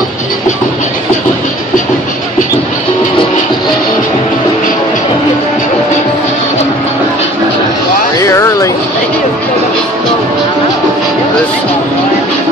We're here early. This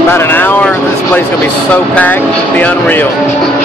about an hour. This place is gonna be so packed, it'll be unreal.